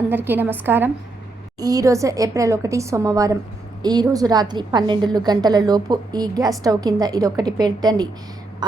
అందరికీ నమస్కారం. ఈరోజు ఏప్రిల్ ఒకటి సోమవారం. ఈరోజు రాత్రి పన్నెండు గంటల లోపు ఈ గ్యాస్ స్టవ్ కింద ఇది ఒకటి పెట్టండి.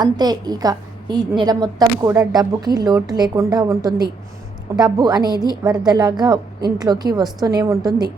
అంతే ఇక ఈ నెల మొత్తం కూడా డబ్బుకి లోటు లేకుండా ఉంటుంది. డబ్బు అనేది వరదలాగా ఇంట్లోకి వస్తూనే ఉంటుంది.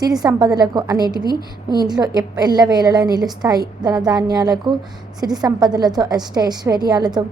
సిరి సంపదలకు అనేటివి మీ ఇంట్లో ఎప్ ఎల్లవేళలా నిలుస్తాయి. ధనధాన్యాలకు సిరి సంపదలతో అష్ట ఐశ్వర్యాలతో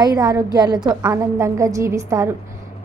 ఆయుర ఆరోగ్యాలతో ఆనందంగా జీవిస్తారు.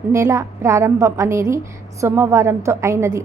నెల ప్రారంభం అనేది సోమవారంతో అయినది.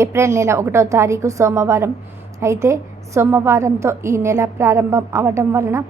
ఏప్రిల్ నెల ఒకటో తారీఖు సోమవారం. అయితే సోమవారంతో ఈ నెల ప్రారంభం అవడం వలన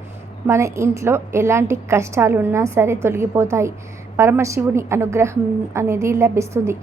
మన ఇంట్లో ఎలాంటి కష్టాలున్నా సరే తొలగిపోతాయి. పరమశివుని అనుగ్రహం అనేది లభిస్తుంది.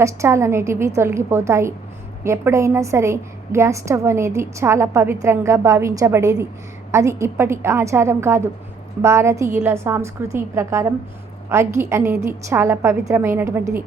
కష్టాలు అనేటివి తొలగిపోతాయి. ఎప్పుడైనా సరే గ్యాస్ స్టవ్ అనేది చాలా పవిత్రంగా భావించబడేది. అది ఇప్పటి ఆచారం కాదు. భారతీయుల సంస్కృతి ప్రకారం అగ్గి అనేది చాలా పవిత్రమైనటువంటిది.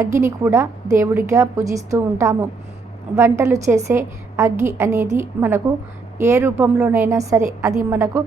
అగ్గిని కూడా దేవుడిగా పూజిస్తూ ఉంటాము. వంటలు చేసే అగ్గి అనేది మనకు ఏ రూపంలోనైనా సరే అది మనకు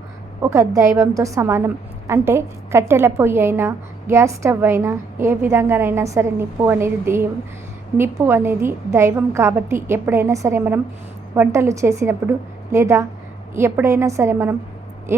ఒక దైవంతో సమానం. అంటే కట్టెల పొయ్యి అయినా గ్యాస్ స్టవ్ అయినా ఏ విధంగానైనా సరే నిప్పు అనేది దేవ్ నిప్పు అనేది దైవం కాబట్టి ఎప్పుడైనా సరే మనం వంటలు చేసినప్పుడు లేదా ఎప్పుడైనా సరే మనం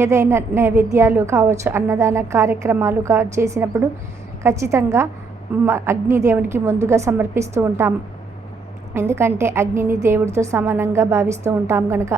ఏదైనా నైవేద్యాలు కావచ్చు అన్నదాన కార్యక్రమాలు కా చేసినప్పుడు ఖచ్చితంగా అగ్నిదేవునికి ముందుగా సమర్పిస్తూ ఉంటాం. ఎందుకంటే అగ్నిని దేవుడితో సమానంగా భావిస్తూ ఉంటాం కనుక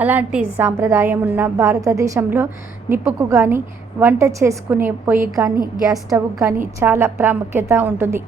అలాంటి సాంప్రదాయం ఉన్న భారతదేశంలో నిప్పుకు కానీ వంట చేసుకునే పొయ్యి కానీ గ్యాస్ స్టవ్ కానీ చాలా ప్రాముఖ్యత ఉంటుంది.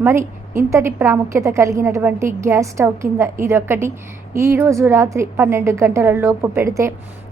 మరి ఇంతటి ప్రాముఖ్యత కలిగినటువంటి గ్యాస్ స్టవ్ కింద ఇదొక్కటి. ఈరోజు రాత్రి పన్నెండు గంటల లోపు పెడితే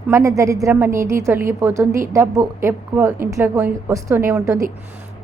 మన దరిద్రం అనేది తొలగిపోతుంది. డబ్బు ఎక్కువ ఇంట్లోకి వస్తూనే ఉంటుంది.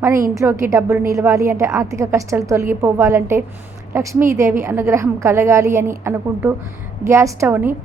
మన ఇంట్లోకి డబ్బులు నిలవాలి అంటే ఆర్థిక కష్టాలు తొలగిపోవాలంటే లక్ష్మీదేవి అనుగ్రహం కలగాలి అని అనుకుంటూ గ్యాస్ స్టవ్ని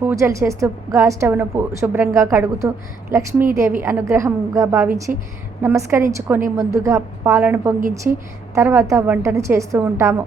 పూజలు చేస్తూ గ్యాస్ స్టవ్ను శుభ్రంగా కడుగుతూ లక్ష్మీదేవి అనుగ్రహంగా భావించి నమస్కరించుకొని ముందుగా పాలను పొంగించి తర్వాత వంటను చేస్తూ ఉంటాము.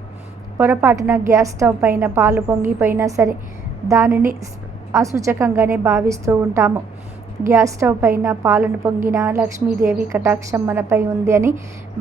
పొరపాటున గ్యాస్ స్టవ్ పైన పాలు పొంగిపోయినా సరే దానిని అసూచకంగానే భావిస్తూ ఉంటాము. గ్యాస్ స్టవ్ పైన పాలను పొంగిన లక్ష్మీదేవి కటాక్షం మనపై ఉంది అని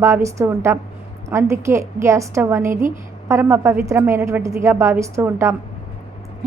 భావిస్తూ ఉంటాం. అందుకే గ్యాస్ స్టవ్ అనేది పరమ పవిత్రమైనటువంటిదిగా భావిస్తూ ఉంటాం.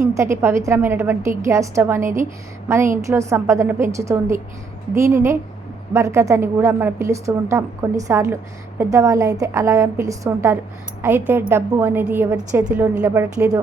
ఇంతటి పవిత్రమైనటువంటి గ్యాస్ స్టవ్ అనేది మన ఇంట్లో సంపదను పెంచుతుంది. దీనినే బర్కత్ అని కూడా మనం పిలుస్తూ ఉంటాం. కొన్నిసార్లు పెద్దవాళ్ళు అయితే అలాగే పిలుస్తూ ఉంటారు. అయితే డబ్బు అనేది ఎవరి చేతిలో నిలబడట్లేదు.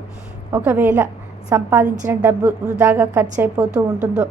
ఒకవేళ సంపాదించిన డబ్బు వృధాగా ఖర్చు అయిపోతూ ఉంటుందో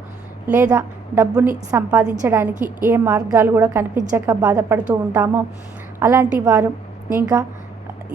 లేదా డబ్బుని సంపాదించడానికి ఏ మార్గాలు కూడా కనిపించక బాధపడుతూ ఉంటామో అలాంటి వారు ఇంకా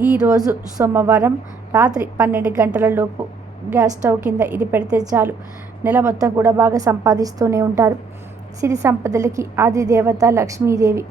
ఈరోజు సోమవారం రాత్రి పన్నెండు గంటల లోపు గ్యాస్ స్టవ్ కింద ఇది పెడితే చాలు. నెల మొత్తం కూడా బాగా సంపాదిస్తూనే ఉంటారు. సిరి సంపదలకి ఆది దేవత లక్ష్మీదేవి.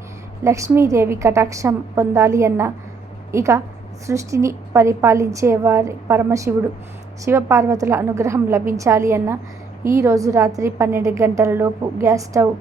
లక్ష్మీదేవి కటాక్షం పొందాలి అన్న ఇక సృష్టిని పరిపాలించేవారి పరమశివుడు. శివపార్వతుల అనుగ్రహం లభించాలి అన్న ఈరోజు రాత్రి పన్నెండు గంటల లోపు గ్యాస్ స్టవ్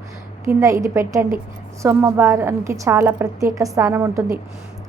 కింద ఇది పెట్టండి. సోమవారానికి చాలా ప్రత్యేక స్థానం ఉంటుంది.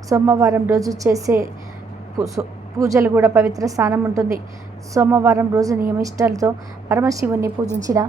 సోమవారం రోజు చేసే పూజలు కూడా పవిత్ర స్థానం ఉంటుంది. సోమవారం రోజు నియమిష్టలతో పరమశివుని పూజించిన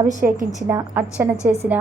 అభిషేకించిన అర్చన చేసిన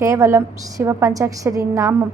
కేవలం శివ పంచాక్షరి నామం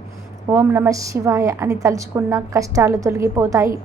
ఓం నమ శివాయ అని తలుచుకున్న కష్టాలు తొలగిపోతాయి.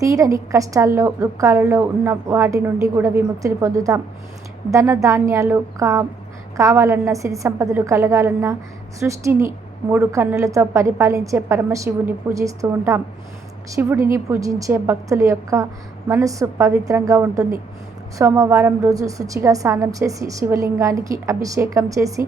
తీరని కష్టాల్లో దుఃఖాలలో ఉన్న వాటి నుండి కూడా విముక్తిని పొందుతాం. ధన ధాన్యాలు కా కావాలన్నా సిరి సంపదలు కలగాలన్నా సృష్టిని మూడు కన్నులతో పరిపాలించే పరమశివుని పూజిస్తూ ఉంటాం. శివుడిని పూజించే భక్తుల యొక్క మనస్సు పవిత్రంగా ఉంటుంది. సోమవారం రోజు శుచిగా స్నానం చేసి శివలింగానికి అభిషేకం చేసి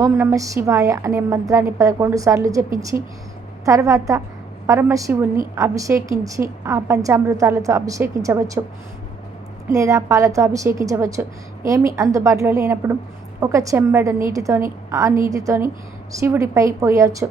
ఓం నమ శివాయ అనే మంత్రాన్ని పదకొండు సార్లు జపించి తర్వాత పరమశివుణ్ణి అభిషేకించి ఆ పంచామృతాలతో అభిషేకించవచ్చు లేదా పాలతో అభిషేకించవచ్చు. ఏమి అందుబాటులో లేనప్పుడు ఒక చెంబెడు నీటితోని ఆ నీటితోని శివుడిపై పోయవచ్చు.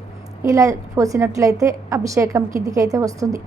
ఇలా పోసినట్లయితే అభిషేకం కిందికైతే వస్తుంది.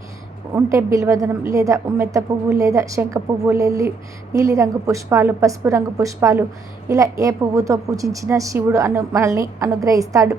ఉంటే బిల్వదనం లేదా ఉమ్మెత్త పువ్వు లేదా శంఖ పువ్వు లెల్లి నీలిరంగు పుష్పాలు పసుపు రంగు పుష్పాలు ఇలా ఏ పువ్వుతో పూజించిన శివుడు అను మనల్ని అనుగ్రహిస్తాడు.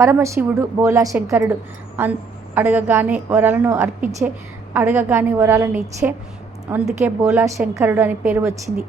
పరమశివుడు బోలా శంకరుడు అన్ అడగగానే వరాలను అర్పించే అడగగానే వరాలను ఇచ్చే. అందుకే బోలా శంకరుడు అని పేరు వచ్చింది.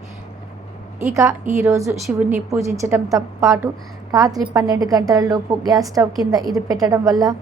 ఇక ఈరోజు శివుణ్ణి పూజించటంతో పాటు రాత్రి పన్నెండు గంటల లోపు గ్యాస్ స్టవ్ కింద ఇది పెట్టడం వల్ల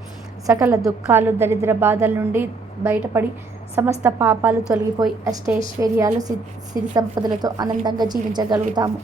సకల దుఃఖాలు దరిద్ర బాధల నుండి బయటపడి సమస్త పాపాలు తొలగిపోయి అష్టైశ్వర్యాలు సి సిరి సంపదలతో ఆనందంగా జీవించగలుగుతాము.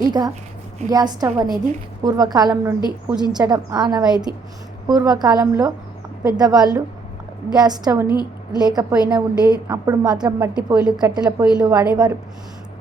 ఇక గ్యాస్ స్టవ్ అనేది పూర్వకాలం నుండి పూజించడం ఆనవాయితీ. పూర్వకాలంలో పెద్దవాళ్ళు గ్యాస్ స్టవ్ని లేకపోయినా ఉండే అప్పుడు మాత్రం మట్టి పొయ్యిలు కట్టెల పొయ్యిలు వాడేవారు.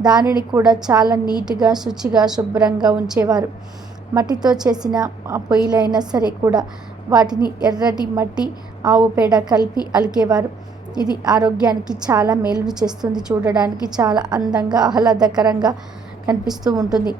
దానిని కూడా చాలా నీట్గా శుచిగా శుభ్రంగా ఉంచేవారు. మట్టితో చేసిన ఆ పొయ్యిలైనా సరే కూడా వాటిని ఎర్రటి మట్టి ఆవు పేడ కలిపి అలికేవారు. ఇది ఆరోగ్యానికి చాలా మేలును చేస్తుంది. చూడడానికి చాలా అందంగా ఆహ్లాదకరంగా కనిపిస్తూ ఉంటుంది.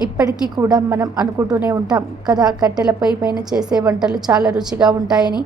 ఇప్పటికీ కూడా మనం అనుకుంటూనే ఉంటాం కదా కట్టెల పొయ్యి పైన చేసే వంటలు చాలా రుచిగా ఉంటాయని.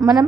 మనం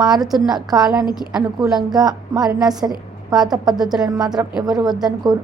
మారుతున్న కాలానికి అనుకూలంగా మారినా సరే పాత పద్ధతులను మాత్రం ఎవరు వద్దనుకోరు.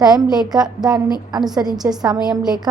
టైం లేక దానిని అనుసరించే సమయం లేక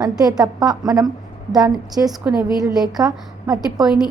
అంతే తప్ప మనం దాన్ని చేసుకునే వీలు లేక మట్టి పొయ్యిని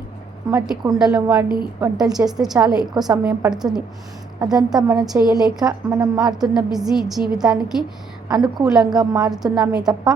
మట్టి కుండలు వాడి వంటలు చేస్తే చాలా ఎక్కువ సమయం పడుతుంది. అదంతా మనం చేయలేక మనం మారుతున్న బిజీ జీవితానికి అనుకూలంగా మారుతున్నామే తప్ప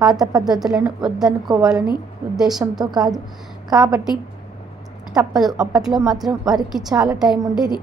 పాత పద్ధతులను వద్దనుకోవాలని ఉద్దేశంతో కాదు. కాబట్టి తప్పదు. అప్పట్లో మాత్రం వారికి చాలా టైం ఉండేది.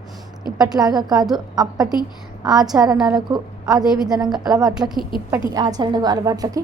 ఇప్పట్లాగా కాదు. అప్పటి ఆచరణలకు అదే విధంగా అలవాట్లకి ఇప్పటి ఆచరణకు అలవాట్లకి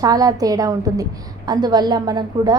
చాలా తేడా ఉంటుంది. అందువల్ల మనం కూడా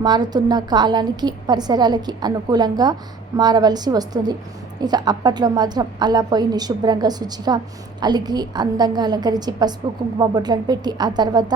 మారుతున్న కాలానికి పరిసరాలకి అనుకూలంగా మారవలసి వస్తుంది. ఇక అప్పట్లో మాత్రం అలా పొయ్యిని శుభ్రంగా శుచిగా అలిగి అందంగా అలంకరించి పసుపు కుంకుమ బొట్లను పెట్టి ఆ తర్వాత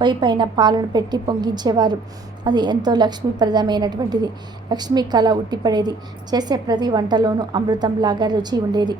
పొయ్యి పైన పాలను పెట్టి పొంగించేవారు. అది ఎంతో లక్ష్మీప్రదమైనటువంటిది. లక్ష్మీ కళ ఉట్టిపడేది. చేసే ప్రతి వంటలోనూ అమృతంలాగా రుచి ఉండేది.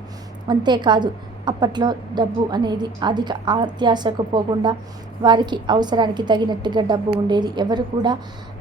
అంతేకాదు అప్పట్లో డబ్బు అనేది అధిక అత్యాశకు పోకుండా వారికి అవసరానికి తగినట్టుగా డబ్బు ఉండేది. ఎవరు కూడా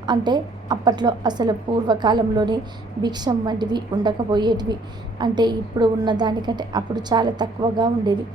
అంటే అప్పట్లో అసలు పూర్వకాలంలోనే భిక్షం వంటివి ఉండకపోయేటివి. అంటే ఇప్పుడు ఉన్న దానికంటే అప్పుడు చాలా తక్కువగా ఉండేది.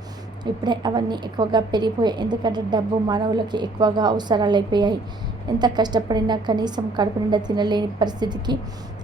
ఇప్పుడే అవన్నీ ఎక్కువగా పెరిగిపోయాయి. ఎందుకంటే డబ్బు మానవులకి ఎక్కువగా అవసరాలు అయిపోయాయి. ఎంత కష్టపడినా కనీసం కడుపు నిండా తినలేని పరిస్థితికి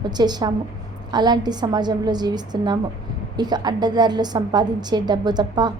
వచ్చేసాము అలాంటి సమాజంలో జీవిస్తున్నాము. ఇక అడ్డదారిలో సంపాదించే డబ్బు తప్ప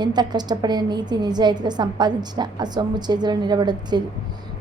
ఎంత కష్టపడిన నీతి నిజాయితీగా సంపాదించిన ఆ సొమ్ము చేతిలో నిలబడట్లేదు.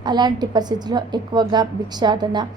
అలాంటి పరిస్థితుల్లో ఎక్కువగా భిక్షాటన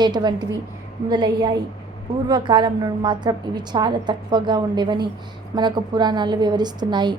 చేయటం వంటివి మొదలయ్యాయి. పూర్వకాలం నుండి మాత్రం ఇవి చాలా తక్కువగా ఉండేవని మనకు పురాణాలు వివరిస్తున్నాయి.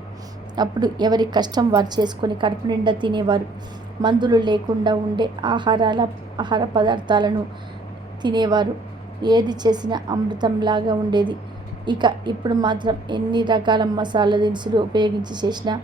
అప్పుడు ఎవరి కష్టం వారు చేసుకొని కడుపు నిండా తినేవారు. మందులు లేకుండా ఉండే ఆహారాల ఆహార పదార్థాలను తినేవారు. ఏది చేసినా అమృతంలాగా ఉండేది. ఇక ఇప్పుడు మాత్రం ఎన్ని రకాల మసాలా దినుసులు ఉపయోగించి చేసినా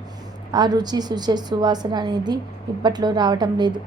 ఆ రుచి శుచి సువాసన అనేది ఇప్పట్లో రావటం లేదు.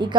ఇక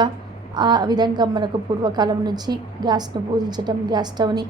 ఆ విధంగా మనకు పూర్వకాలం నుంచి గ్యాస్ను పూజించటం గ్యాస్ స్టవ్ని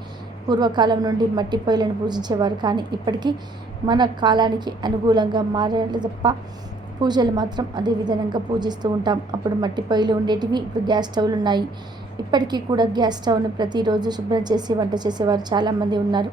పూర్వకాలం నుండి మట్టి పొయ్యిలను పూజించేవారు కానీ ఇప్పటికీ మన కాలానికి అనుకూలంగా మారాలి తప్ప పూజలు మాత్రం అదే విధంగా పూజిస్తూ ఉంటాం. అప్పుడు మట్టి పొయ్యిలు ఉండేటివి ఇప్పుడు గ్యాస్ స్టవ్లు ఉన్నాయి. ఇప్పటికీ కూడా గ్యాస్ స్టవ్ను ప్రతిరోజు శుభ్రం చేసి వంట చేసేవారు చాలామంది ఉన్నారు.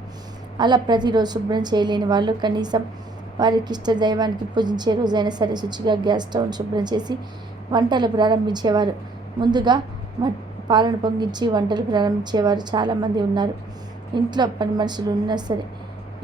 అలా ప్రతిరోజు శుభ్రం చేయలేని వాళ్ళు కనీసం వారికి ఇష్ట దైవానికి పూజించే రోజైనా సరే శుచిగా గ్యాస్ స్టవ్ను శుభ్రం చేసి వంటలు ప్రారంభించేవారు. ముందుగా పాలను పొంగించి వంటలు ప్రారంభించేవారు చాలామంది ఉన్నారు. ఇంట్లో పని మనుషులు ఉన్నా సరే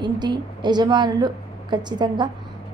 ఇంటి యజమానులు ఖచ్చితంగా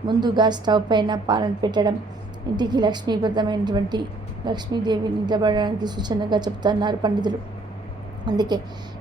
ముందుగా స్టవ్ పైన పాలను పెట్టడం ఇంటికి లక్ష్మీప్రదమైనటువంటి లక్ష్మీదేవి నిలబడడానికి సూచనగా చెప్తున్నారు పండితులు. అందుకే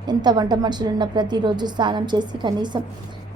ఎంత వంట మనుషులున్న ప్రతిరోజు స్నానం చేసి కనీసం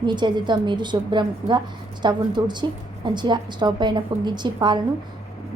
మీ చేతితో మీరు శుభ్రంగా స్టవ్ను తుడిచి మంచిగా స్టవ్ పైన పొంగించి పాలను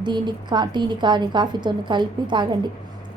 దీని కా టీని కానీ కాఫీతో కలిపి తాగండి.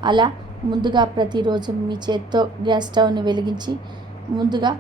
అలా ముందుగా ప్రతిరోజు మీ చేత్తో గ్యాస్ స్టవ్ని వెలిగించి ముందుగా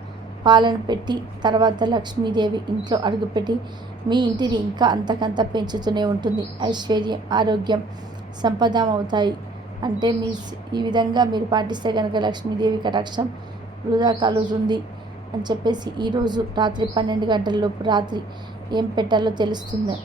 పాలను పెట్టి తర్వాత లక్ష్మీదేవి ఇంట్లో అడుగుపెట్టి మీ ఇంటిని ఇంకా అంతకంత పెంచుతూనే ఉంటుంది. ఐశ్వర్యం ఆరోగ్యం సంపద అవుతాయి. అంటే మీ ఈ విధంగా మీరు పాటిస్తే కనుక లక్ష్మీదేవి కటాక్షం వృధా కలుగుతుంది. అని చెప్పేసి ఈరోజు రాత్రి పన్నెండు గంటలలోపు రాత్రి ఏం పెట్టాలో తెలుస్తుంది.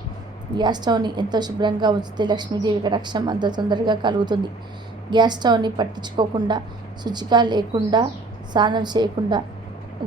గ్యాస్ స్టవ్ని ఎంతో శుభ్రంగా ఉంచితే లక్ష్మీదేవి కటాక్షం అంత తొందరగా కలుగుతుంది. గ్యాస్ స్టవ్ని పట్టించుకోకుండా శుచిగా లేకుండా స్నానం చేయకుండా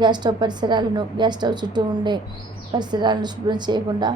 గ్యాస్ స్టవ్ పరిసరాలను గ్యాస్ స్టవ్ చుట్టూ ఉండే పరిసరాలను శుభ్రం చేయకుండా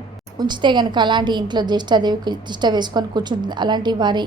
ఉంచితే కనుక అలాంటి ఇంట్లో జ్యేష్ఠాదేవికి తిష్ట వేసుకొని కూర్చుంటుంది. అలాంటి వారి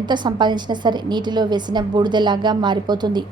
ఎంత సంపాదించినా సరే నీటిలో వేసిన బూడిదలాగా మారిపోతుంది.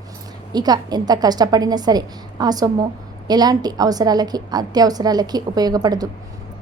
ఇక ఎంత కష్టపడినా సరే ఆ సొమ్ము ఎలాంటి అవసరాలకి అత్యవసరాలకి ఉపయోగపడదు.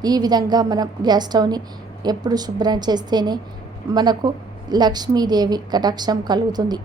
ఈ విధంగా మనం గ్యాస్ స్టవ్ని ఎప్పుడు శుభ్రం చేస్తేనే మనకు లక్ష్మీదేవి కటాక్షం కలుగుతుంది.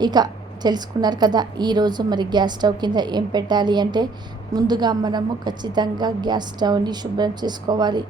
ఇక తెలుసుకున్నారు కదా ఈరోజు మరి గ్యాస్ స్టవ్ కింద ఏం పెట్టాలి అంటే ముందుగా మనము ఖచ్చితంగా గ్యాస్ స్టవ్ని శుభ్రం చేసుకోవాలి.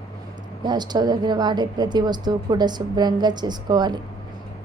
గ్యాస్ స్టవ్ దగ్గర వాడే ప్రతి వస్తువు కూడా శుభ్రంగా చేసుకోవాలి.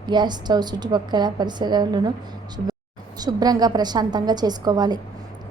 గ్యాస్ స్టవ్ చుట్టుపక్కల పరిసరాలను శుభ్ర శుభ్రంగా ప్రశాంతంగా చేసుకోవాలి.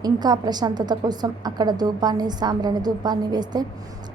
ఇంకా ప్రశాంతత కోసం అక్కడ ధూపాన్ని సాంబ్రాణి ధూపాన్ని వేస్తే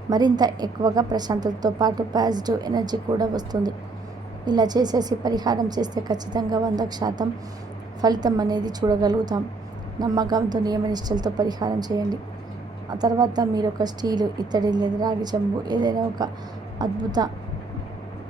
మరింత ఎక్కువగా ప్రశాంతతతో పాటు పాజిటివ్ ఎనర్జీ కూడా వస్తుంది. ఇలా చేసేసి పరిహారం చేస్తే ఖచ్చితంగా వంద శాతం ఫలితం అనేది చూడగలుగుతాం. నమ్మకంతో నియమనిష్టలతో పరిహారం చేయండి. ఆ తర్వాత మీరు ఒక స్టీలు ఇత్తడి లేదా రాగి చెంబు ఏదైనా ఒక అద్భుత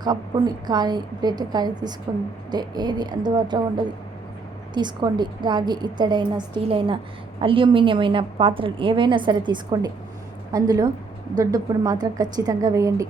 కప్పుని కానీ ప్లేట్ కానీ తీసుకుంటే ఏది అందుబాటులో ఉండదు. తీసుకోండి. రాగి ఇత్తడైనా స్టీల్ అయినా అల్యూమినియం అయిన పాత్రలు ఏవైనా సరే తీసుకోండి. అందులో దొడ్డుప్పుడు మాత్రం ఖచ్చితంగా వేయండి.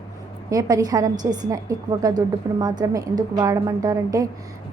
ఏ పరిహారం చేసినా ఎక్కువగా దొడ్డుపును మాత్రమే ఎందుకు వాడమంటారంటే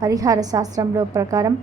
పరిహార శాస్త్రంలో ప్రకారం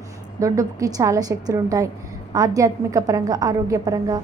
దొడ్డుపుకి చాలా శక్తులు ఉంటాయి ఆధ్యాత్మిక పరంగా ఆరోగ్యపరంగా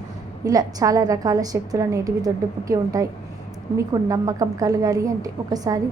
ఇలా చాలా రకాల శక్తులు అనేటివి దొడ్డుపుకి ఉంటాయి. మీకు నమ్మకం కలగాలి అంటే ఒకసారి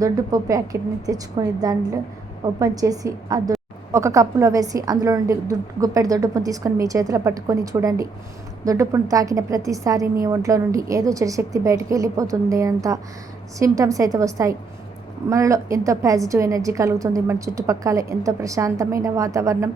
దొడ్డుపు ప్యాకెట్ని తెచ్చుకొని దాంట్లో ఓపెన్ చేసి ఆ దొడ్డు ఒక కప్పులో వేసి అందులో నుండి గుప్పెడు దొడ్డుపును తీసుకొని మీ చేతిలో పట్టుకొని చూడండి. దొడ్డుపును తాకిన ప్రతిసారి మీ ఒంట్లో నుండి ఏదో చెడుశక్తి బయటకు వెళ్ళిపోతుంది అంత సిమ్టమ్స్ అయితే వస్తాయి. మనలో ఎంతో పాజిటివ్ ఎనర్జీ కలుగుతుంది. మన చుట్టుపక్కల ఎంతో ప్రశాంతమైన వాతావరణం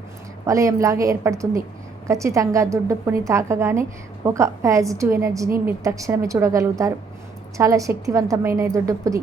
వలయంలాగా ఏర్పడుతుంది. ఖచ్చితంగా దుడ్డుప్పుని తాకగానే ఒక పాజిటివ్ ఎనర్జీని మీరు తక్షణమే చూడగలుగుతారు. చాలా శక్తివంతమైన దొడ్డుప్పుది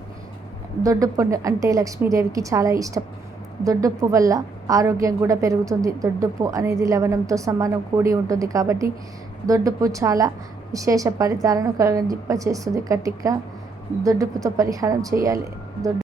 దొడ్డుప్పు అంటే లక్ష్మీదేవికి చాలా ఇష్టం. దొడ్డుప్పు వల్ల ఆరోగ్యం కూడా పెరుగుతుంది. దొడ్డుప్పు అనేది లవణంతో సమానం కూడి ఉంటుంది కాబట్టి దొడ్డుప్పు చాలా విశేష ఫలితాలను కలిగింపచేస్తుంది. కట్టిక దొడ్డుపుతో పరిహారం చేయాలి. దొడ్డు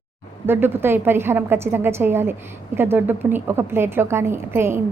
దొడ్డుపుతో ఈ పరిహారం ఖచ్చితంగా చేయాలి. ఇక దొడ్డుపుని ఒక ప్లేట్లో కానీ ప్లేన్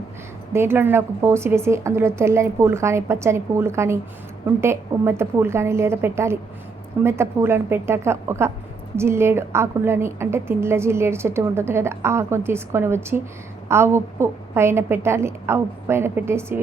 దేంట్లోనైనా ఒక పోసి వేసి అందులో తెల్లని పూలు కానీ పచ్చని పూలు కానీ ఉంటే ఉమ్మెత్త పూలు కానీ లేదా పెట్టాలి. ఉమ్మెత్త పూలను పెట్టాక ఒక జిల్లేడు ఆకులని అంటే తిండ్ల జిల్లేడు చెట్టు ఉంటుంది కదా ఆకును తీసుకొని వచ్చి ఆ ఉప్పు పైన పెట్టాలి. ఆ ఉప్పు పైన పెట్టేసి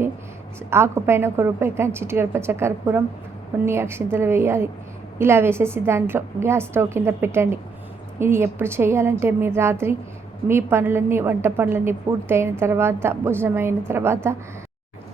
ఆకు పైన ఒక రూపాయి కానీ చిటికడ పచ్చ కర్పూరం కొన్ని అక్షింతలు వేయాలి. ఇలా వేసేసి దాంట్లో గ్యాస్ స్టవ్ కింద పెట్టండి. ఇది ఎప్పుడు చేయాలంటే మీరు రాత్రి మీ పనులన్నీ వంట పనులన్నీ పూర్తయిన తర్వాత భోజనం అయిన తర్వాత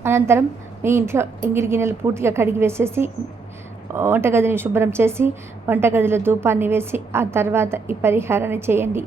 అనంతరం మీ ఇంట్లో ఇంగిరి గిన్నెలు పూర్తిగా కడిగి వేసేసి వంటగదిని శుభ్రం చేసి వంటగదిలో ధూపాన్ని వేసి ఆ తర్వాత ఈ పరిహారాన్ని చేయండి.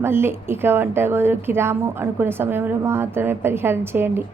మళ్ళీ ఇక వంటగదికి రాము అనుకునే సమయంలో మాత్రమే పరిహారం చేయండి.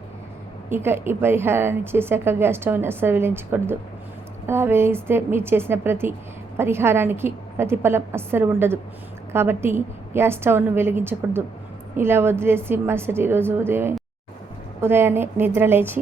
ఇక ఈ పరిహారాన్ని చేశాక గ్యాస్ స్టవ్ని అస్సలు వెలించకూడదు అలా వెలిగిస్తే మీరు చేసిన ప్రతి పరిహారానికి ప్రతిఫలం అస్సలు ఉండదు. కాబట్టి గ్యాస్ స్టవ్ను వెలిగించకూడదు. ఇలా వదిలేసి మరుసటి రోజు ఉదయం ఉదయాన్నే నిద్ర లేచి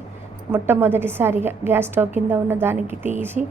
మొట్టమొదటిసారిగా గ్యాస్ స్టవ్ కింద ఉన్న దానికి తీసి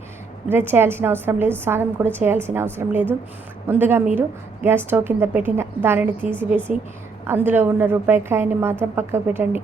బ్రష్ చేయాల్సిన అవసరం లేదు. స్నానం కూడా చేయాల్సిన అవసరం లేదు. ముందుగా మీరు గ్యాస్ స్టవ్ కింద పెట్టిన దానిని తీసివేసి అందులో ఉన్న రూపాయి కాయని మాత్రం పక్కకు పెట్టండి.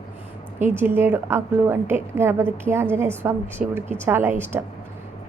ఈ జిల్లేడు ఆకులు అంటే గణపతికి ఆంజనేయ స్వామికి శివుడికి చాలా ఇష్టం.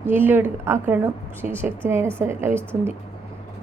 జిల్లేడు ఆకులను శ్రీశక్తినైనా సరే లభిస్తుంది.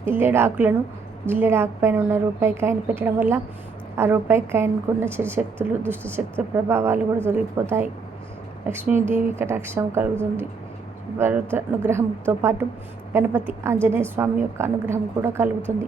జిల్లేడు ఆకులను జిల్లేడు ఆకుపైన ఉన్న రూపాయి కాయని పెట్టడం వల్ల ఆ రూపాయి కాయనికి ఉన్న చెడుశక్తులు దుష్టశక్తుల ప్రభావాలు కూడా తొలగిపోతాయి. లక్ష్మీదేవి కటాక్షం కలుగుతుంది. వరుత అనుగ్రహంతో పాటు గణపతి ఆంజనేయ స్వామి యొక్క అనుగ్రహం కూడా కలుగుతుంది.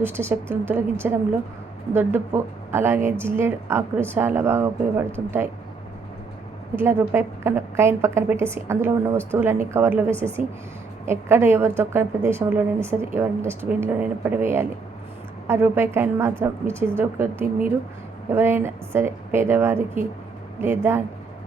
దుష్టశక్తులను తొలగించడంలో దొడ్డుపు అలాగే జిల్లేడు ఆకులు చాలా బాగా ఉపయోగపడుతుంటాయి. ఇట్లా రూపాయి పక్కన కాయిన్ పక్కన పెట్టేసి అందులో ఉన్న వస్తువులన్నీ కవర్లో వేసేసి ఎక్కడ ఎవరు తొక్కని ప్రదేశంలోనైనా సరే ఎవరి డస్ట్బిన్లోనైనా పడివేయాలి. ఆ రూపాయి కాయిన్ మాత్రం మీ చేతిలో కొద్ది మీరు ఎవరైనా సరే పేదవారికి లేదా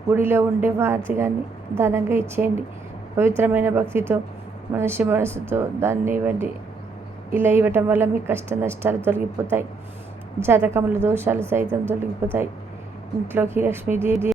గుడిలో ఉండే వారికి కానీ దానంగా ఇచ్చేయండి. పవిత్రమైన భక్తితో మనిషి మనసుతో దాన్ని ఇవ్వండి ఇలా ఇవ్వటం వల్ల మీ కష్ట నష్టాలు తొలగిపోతాయి. జాతకముల దోషాలు సైతం తొలగిపోతాయి. ఇంట్లోకి లక్ష్మీదేవి